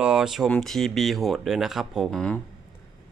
รอชม TB โหดด้วยนะครับผม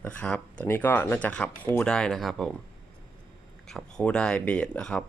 นะครับ ตอนนี้ก็น่าจะขับคู่ได้นะครับผม ขับคู่ได้เบสนะครับ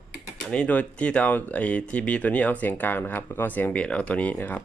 อันนี้โดยที่จะเอาไอ้ TB ตัวนี้เอาเสียงกลางนะครับ แล้วก็เสียงเบสเอาตัวนี้นะครับ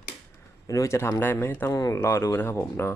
ไม่รู้จะทำได้ไหมต้องรอดูนะครับผมเนาะ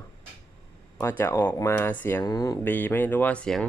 ว่าจะออกมาเสียงดีไหมหรือว่าเสียง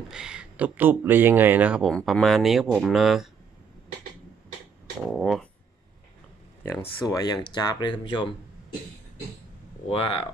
ตุบๆหรือยังไงนะครับผม ประมาณนี้ครับผมนะโอ้อย่างสวยอย่างจ้าบเลยท่านผู้ชม ว้าว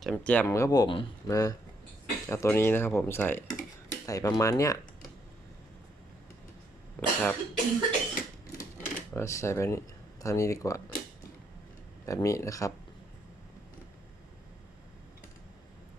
แจมๆครับผมนะเอาตัวนี้นะครับผมใส่ ใส่ประมาณเนี้ยนะครับก็ใส่แบบนี้ทางนี้ดีกว่า แบบนี้นะครับ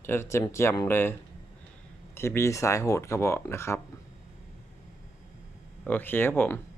จะแจ่มๆเลยทีบีสายโหดกระบอกนะครับ โอเคครับผม